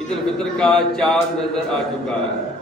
ईद फितर का चाँद नज़र आ चुका है।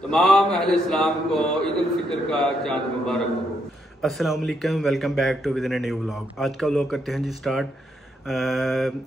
तमाम अहल इस्लाम को ईद फितर का चाँद मुबारक हो। अस्सलाम वालेकुम back to with in new vlog. आज का व्लॉग करते हैं जी स्टार्ट।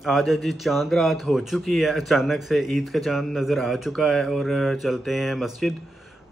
आज जी चाँद रात हो चुकी है, अचानक से ईद का चाँद नज़र आ चुका है और चलते हैं मस्जिद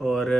और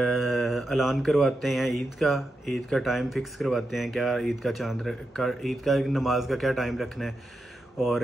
ऐलान करवाते हैं ईद का। ईद का टाइम फिक्स करवाते हैं, क्या ईद का चाँद का, ईद का नमाज़ का क्या टाइम रखना है। और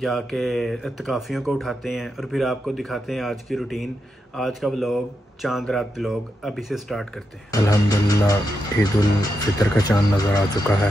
जाके तकाफ़ियों को उठाते हैं और फिर आपको दिखाते हैं आज की रूटीन आज का व्लॉग चाँद रात व्लॉग अभी से स्टार्ट करते हैं। अल्हम्दुलिल्लाह ईद फितर का चाँद नज़र आ चुका है।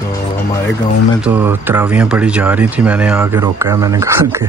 तो हमारे गाँव में तो तरावियाँ पड़ी जा रही थी, मैंने आके रोका है, मैंने कहा कि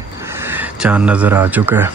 चाँद नज़र आ चुका है।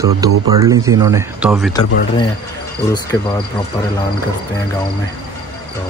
तो दो पढ़ ली थी इन्होंने तो अब वितर पढ़ रहे हैं और उसके बाद प्रॉपर ऐलान करते हैं गाँव में। तो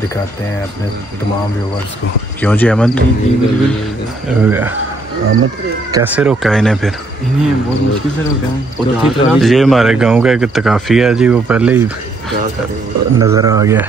दिखाते हैं अपने तमाम व्यूवर्स को। क्यों जी अहमद? अहमद कैसे रोका है इन्हें फिर? इन्हें बहुत मुश्किल से रोका है। ये हमारे गाँव का एक तकाफी है जी वो पहले ही नज़र आ गया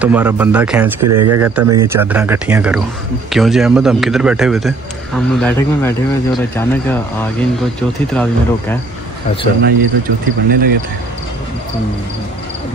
तो हमारा बंदा खींच के ले गया कहता मैं ये चादरें इकट्ठियाँ करूँ। क्यों जी अहमद हम किधर बैठे हुए थे? हम बैठक में बैठे हुए थे और अचानक आगे इनको चौथी तरावी में रोका है। अच्छा। वरना ये तो चौथी पढ़ने लगे थे।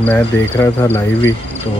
मैं देख रहा था लाइव ही। तो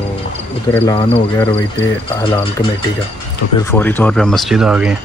उधर ऐलान हो गया रवैते हलाल कमेटी का। तो फिर फौरी तौर पे मस्जिद आ गए।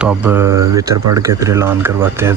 तो अब वितर पढ़ के फिर ऐलान करवाते हैं।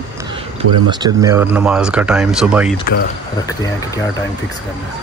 पूरे मस्जिद में और नमाज़ का टाइम सुबह ईद का रखते हैं कि क्या टाइम फिक्स करना है।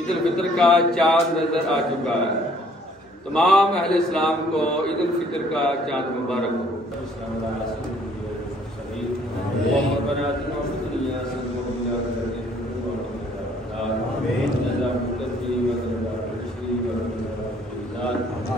ईद फितर का चाँद नज़र आ चुका है। तमाम अहल इस्लाम को ईद उल फितर का चाँद मुबारक हो।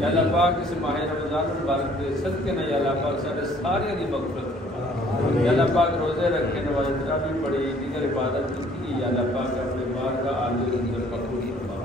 याला पाक इस माह रमज़ान मुबारक के सदके में याला पाक सारे सारे की मगफरत। याला पाक रोज़े रखे नवाज़ तरावी पढ़ी दीगर इबादत की याला पाक अपने बार का आगे अंदर मकबूल फरमा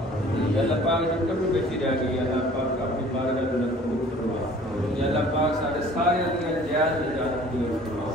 याला पाक जो कभी बेची रह गई याला पाक अपनी बार का अंदर मकबूल फरमा याला पाक सारे सारे के जायज़ निजात की फरमा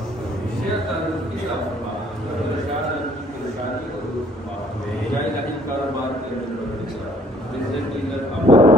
शेर तारुफ की फरमा परेशान की शादी को फरमा या इलाही कारोबार के अंदर फरमा बिज़नेस की अंदर अमल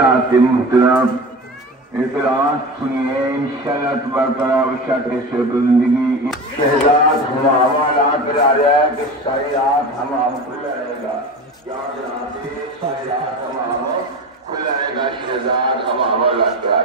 रात मुहतरम इतराज सुनिए इंशाल्लाह बरकरार शक से ज़िंदगी। शहजाद हम हमारा करा रहा है कि रात हम खुला रहेगा याद सारी रात हम खुला रहेगा शहजाद हम हमारा करा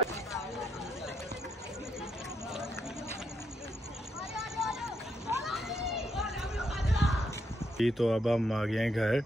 तो अब हम आ गए घर।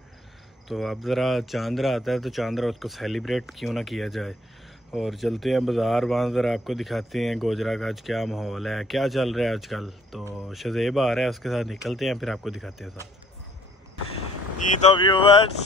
तो अब ज़रा चाँद आता है तो चाँद रात को सेलिब्रेट क्यों ना किया जाए? और चलते हैं बाज़ार वहाँ ज़रा आपको दिखाते हैं गोजरा का आज क्या माहौल है क्या चल रहा है आजकल। तो शजेब आ रहा है उसके साथ निकलते हैं फिर आपको दिखाते हैं साथ जी तो व्यूवर्स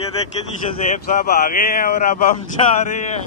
ये देखिए जी शजेब साहब आ गए हैं और अब हम जा रहे हैं।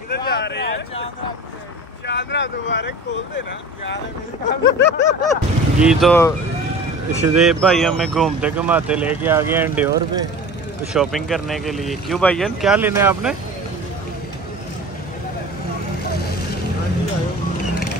किधर जा रहे हैं? चांदरा। दोबारा खोल देना। जी तो शदेब भाई हमें घूमते घुमाते लेके आ गए इंडोर पे तो शॉपिंग करने के लिए। क्यों भाईजान क्या लेना है आपने?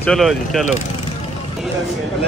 चलो जी चलो।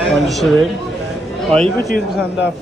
हाँ आई कोई चीज़ पसंद आप?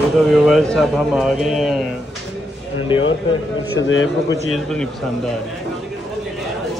ये तो व्यूवर्स अब हम आ गए हैं इंडोर पे शदेब को कोई चीज़ तो नहीं पसंद आ रही?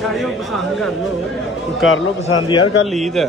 कर लो। कर लो पसंद यार कल ईद है।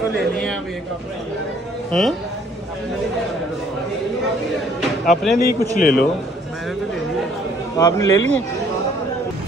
एक लेनी है अब एक हम्म? अपने लिए कुछ ले लो। मैंने तो ले आपने ले लिए?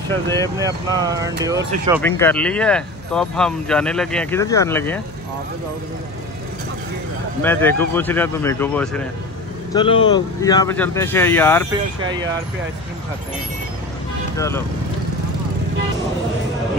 शजेब ने अपना डियोर से शॉपिंग कर ली है तो अब हम जाने लगे हैं। किधर जाने लगे हैं? मैं देखो पूछ रहा तो मेरे को पूछ रहे हैं। चलो यहाँ पे चलते हैं शहयार पे और शहयार पे आइसक्रीम खाते हैं। चलो।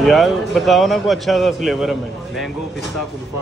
यार बताओ ना कोई अच्छा सा फ्लेवर हमें मैंगो पिस्ता कुल्फा।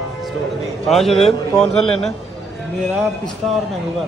हाँ शदेब कौन सा लेना है? मेरा पिस्ता और मैंगो का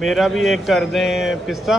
मेरा भी एक कर दें पिस्ता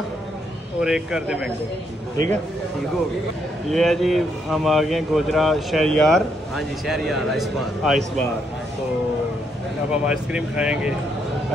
और एक कर दें मैंगो ठीक है? ठीक हो ये है जी हम आ गए हैं गोजरा शहयार हाँ जी शहर यार आइस बार आइस बार तो अब हम आइसक्रीम खाएँगे।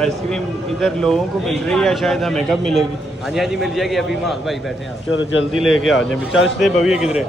आइसक्रीम इधर लोगों को मिल रही है शायद हमें कब मिलेगी? हाँ जी हाँ जी मिल जाएगी। अभी माल भाई बैठे हैं। चलो जल्दी लेके आ जाए। चल से भविया किधर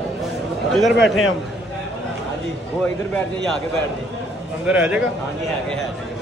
किधर बैठे हम। हाँ वो इधर बैठ जाइए आगे बैठ जाइए अंदर आ जाएगा? हाँ जी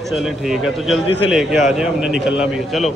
चलें ठीक है तो जल्दी से लेके आ जाए हमने निकलना भी है। चलो।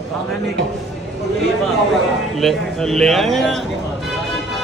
ले ले आए हैं?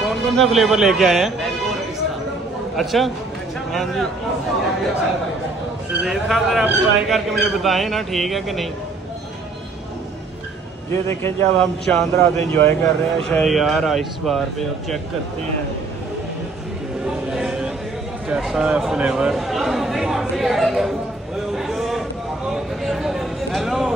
कौन कौन सा फ्लेवर लेके आए हैं? अच्छा। हाँ जी। सुजेब साहब अगर आप ट्राई करके मुझे बताएँ ना ठीक है कि नहीं? ये देखें जब हम चाँद रात इंजॉय कर रहे हैं शहयार आइस बार पे और चेक करते हैं। सा फ्लेवर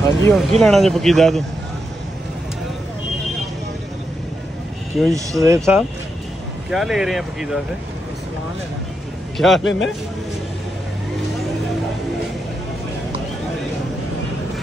हाँ जी हम की लैना जो पकीदा तू क्यों साहब क्या ले रहे हैं पकीदा से क्या लेना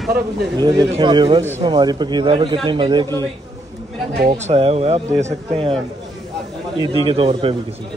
ये देखें व्यूवर्स हमारी पकीदा पे कितनी मज़े की बॉक्स आया हुआ है आप दे सकते हैं ईदी के तौर पे भी किसी को।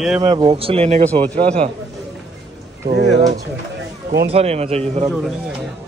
ये मैं बॉक्स लेने का सोच रहा था। तो कौन सा लेना चाहिए सर आपको?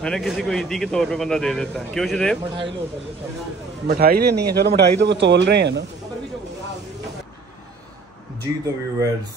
मैंने किसी को ईदी के तौर पे बंदा दे देता है। क्यों शुदेव? मिठाई लेनी है। चलो मिठाई तो वो तोल रहे हैं ना। जी तो व्यूवर्स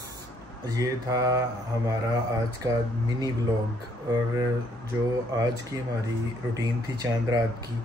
ये था हमारा आज का मिनी ब्लॉग और जो आज की हमारी रूटीन थी चाँद रात की,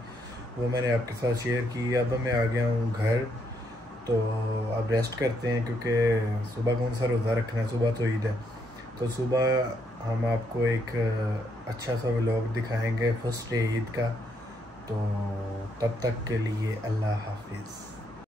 वो मैंने आपके साथ शेयर की। अब मैं आ गया हूँ घर तो अब रेस्ट करते हैं क्योंकि सुबह कौन सा रोज़ा रखना है? सुबह तो ईद है। तो सुबह हम आपको एक अच्छा सा व्लॉग दिखाएँगे फ़र्स्ट डे ईद का। तो तब तक के लिए अल्लाह हाफिज़।